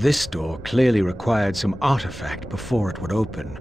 This door clearly required some artifact before it would open.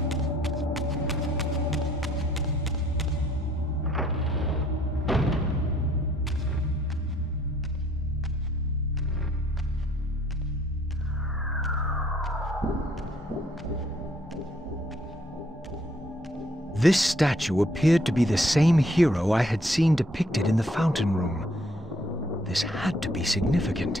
This statue appeared to be the same hero I had seen depicted in the fountain room. This had to be significant.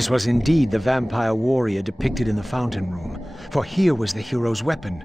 This was indeed the vampire warrior depicted in the fountain room, for here was the hero's weapon.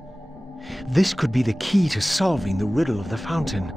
This could be the key to solving the riddle of the fountain.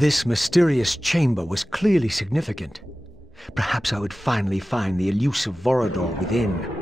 This mysterious chamber was clearly significant. Perhaps I would finally find the elusive Vorador within.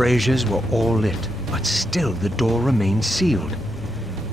Braziers were all lit, but still the door remained sealed.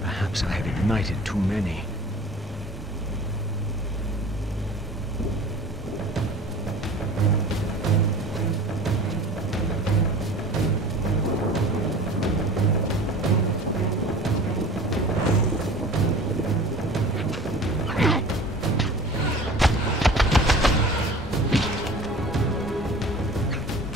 Perhaps I had ignited too many.